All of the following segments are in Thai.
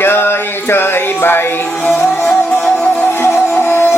chơi chơi bày.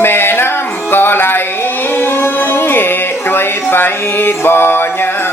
Mẹ năm có lấy chuối phải bỏ nhau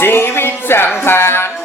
chỉ biết chẳng hạn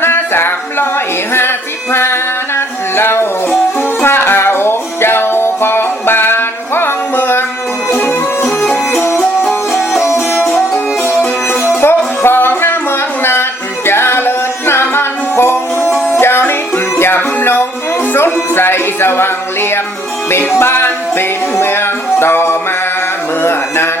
สว่างเลี่ยมปิดบ้านปิดเมืองต่อมาเมื่อนั้น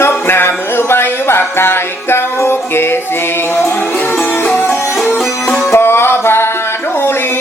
ยกหน้ามือไว้ว่ากายเก้าเกสิงขอพาดูลี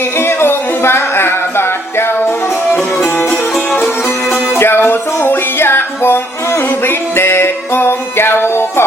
องค์พระอาบาทเจ้า เจ้าสุริยะวงฤทธิเดชองค์เจ้าขอ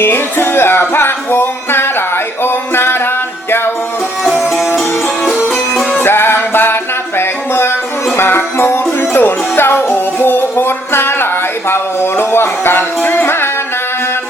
นีเชื่อพระองค์น้าหลายองค์น้าท่านเจ้าสร้างบานน้าแฝงเมืองหมากมุนตุนเจ้าผู้คนน้าหลายเผ่าร่วมกันมานาน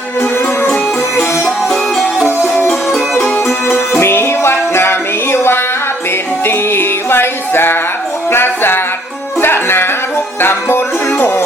มีวัดนามีว่าเป็นตีไว้สาพุทธศาสตร์จะนาทุกตำบลหมู่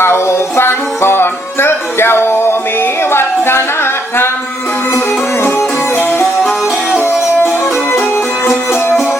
เป่าฟังก่อนนึกเจ้ามีวัฒนธรรม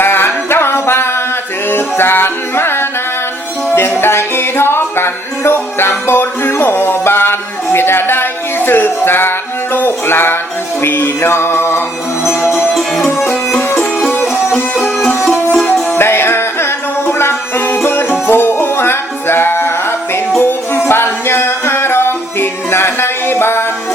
การเจ้าพาสืบสานมานานยังได้ท้อกันลุกตำบลหมู่บ้านมิแต่ได้สืบสานลูกหลานพี่น้อง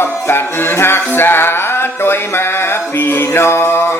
วบกันหักษาโดยมาพี่น้อง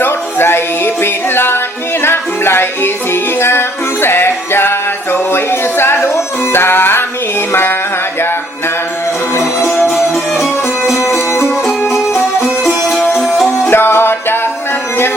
สดใสปิดลายน้ำไหลสีงามแสกจะสวยสะดุดสามีมาอย่างนั้นต่อจากนั้นยัง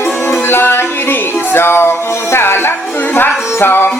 ลายที่สองถ้าลักพักสอง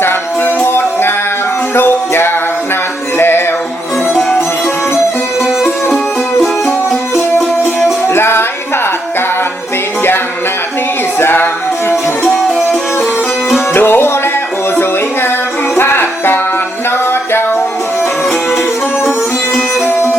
สีสันงดงามทุกอย่างนั้นแล้ว หลายคาดการณ์เป็นอย่างหน้าที่สามดูแล้วสวยงามคาดการณ์เนอเจ้า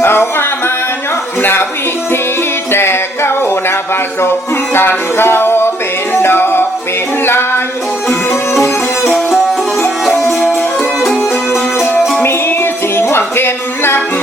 เอาว่ามาเนาะหน้าวิธีแต่เก้าหน้าผสมกันเข้าเป็นดอกเป็นลาย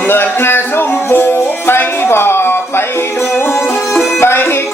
นับเงินนะส้มผูไปบ่อไปดูไป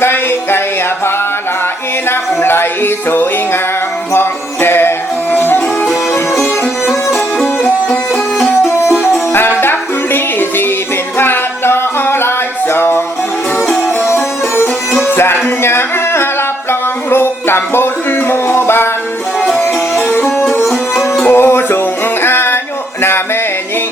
ไกลไกลพาลายนับไหลสวยงาม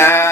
ก่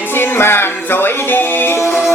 นสิ้นมานสวยดี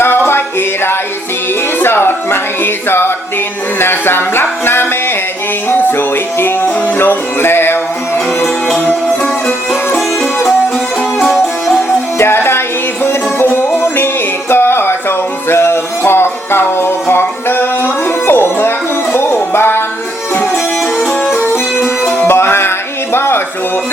ต่อไว้ไรสีสอดไม่สอดดินนะสำรับนะแม่หญิงสวยจริงนุ่งแล้ว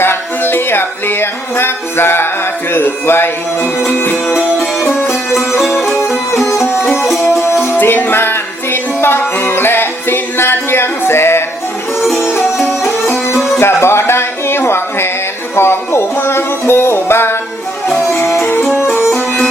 กันเรียบเลี้ยงรักษาชื่อไว้สิ้นมานสิ้นต้องและสิ้นนาเจียงแสนก็บ่ได้ห่วงแหนของผู้เมืองผู้บ้าน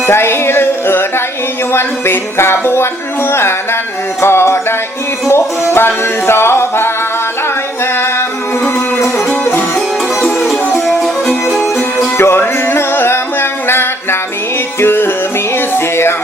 ไทยหรือไทยยวนเป็นขบวนเมื่อนั้นก็ได้ปุกปันสอพา สียง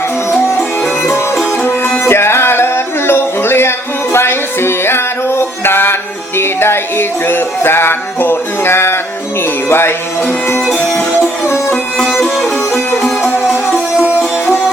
จะเลิศลุกเลี้ยงไปเสียทุกด่านที่ได้สืบสารผลงานนี่ไว้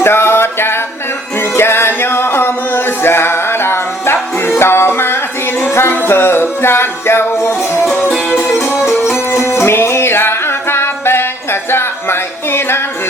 ต่อจัดจะย่อมือสาดามดับต่อมาสิ้นคำเกิดด้านเจ้า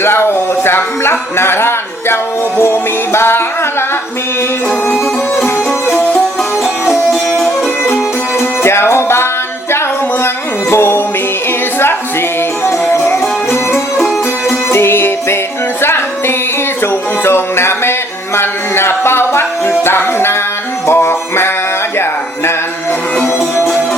นั้นเราสำลับหน้าท่านเจ้าผู้มีบารมี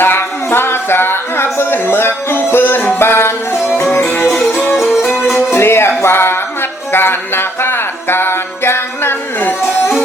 ตามภาษาพื้นเมืองพื้นบ้าน เรียกว่ามัดการนาคาดการอย่างนั้น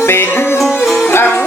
เป็นอัง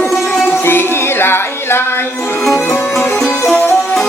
สีหลายลาย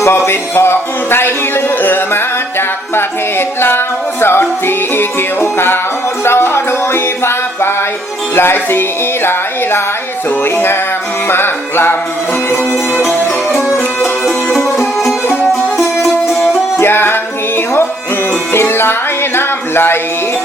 ก็เป็นของไทยเลือมาจากประเทศลาวสอดสีเขียวขาวซอโดยผ้าฝ้าย หลายสีหลายหลายสวยงามมากลำ หลายน้ำไหล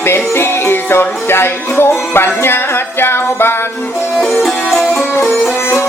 เป็นที่สนใจคุกปัญญาเจ้าบ้าน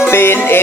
เป็นเอ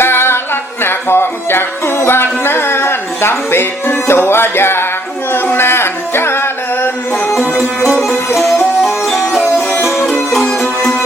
กลักษณ์ของจังหวัดน่านทำเป็นตัวอย่างเมืองน่านเจริญ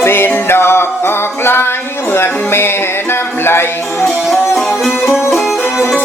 เป็นดอกออกลายเหมือนแม่น้ำไหล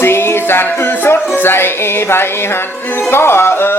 สีสันสดใสไผหันก็เออ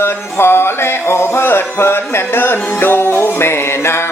และโอเพิดเพลินแม่นเดินดูแม่น้ำ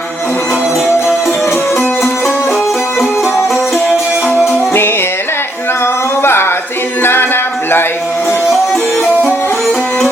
นี่แหละเน้องว่าสินนาน้ำไหล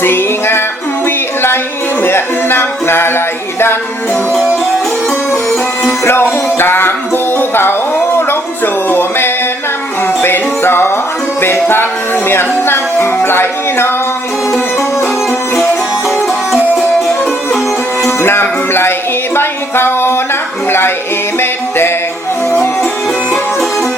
สีงามวิไลเหมือนน้ำนาไหลดัน ลงตามภูเขาลงสู่แม่น้ำเป็นสอนเป็นพันเหมือนน้ำไหลนอง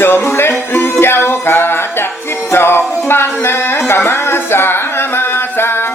สมเล็จเจ้าขาจากสิบสองล้านนะก็มาสามาสัง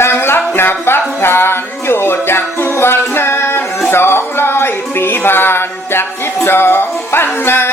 ดังลักหนาปักฐานอยู่จากวันนั้นสองร้อยปีผ่านจากสิบสองปันนา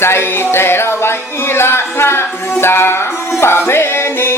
ใส่แต่ละไว้ละท่านตามประเพณี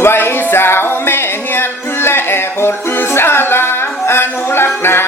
ไว้สาวแม่เฮียนและคนสาลาอนุรักษ์นา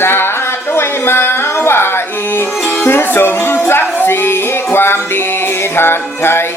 ษาด้วยมาว่าอีสมศักดิ์ศรีความดีทานไทย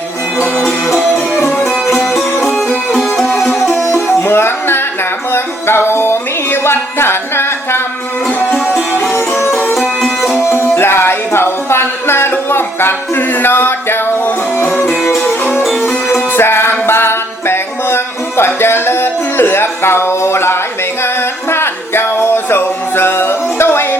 เมืองนาหนาเมืองเก่ามีวัฒนธรรม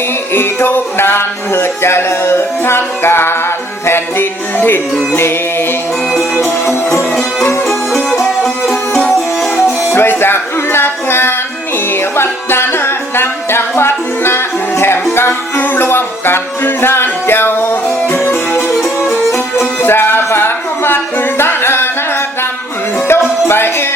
ที่ทุกด้านเพื่อเจริญทั้งการแผ่นดินถิ่นนี้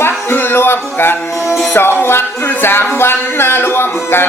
วัดรวมกันสองวันสามวันนะรวมกัน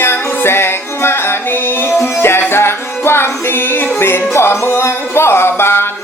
ยังแสงมานีแจกสังความดีเป็นพ่อเมืองพ่อบ้าน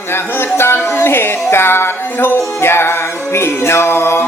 ตันเหตุการณ์ทุกอย่างพี่น้อง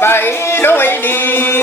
bảy lối đi.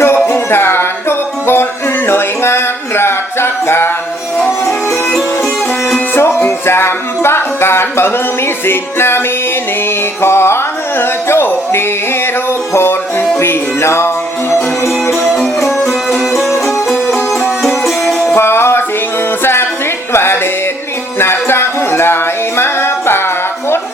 Đốt thả đốt con nổi ngang ra chắc càn xúc giảm bác càn bờ mi xịt na mi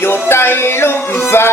อยู่ใต้ลุ่มฟ้า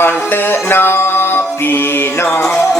ก่อนเตอร์นอปีน้อง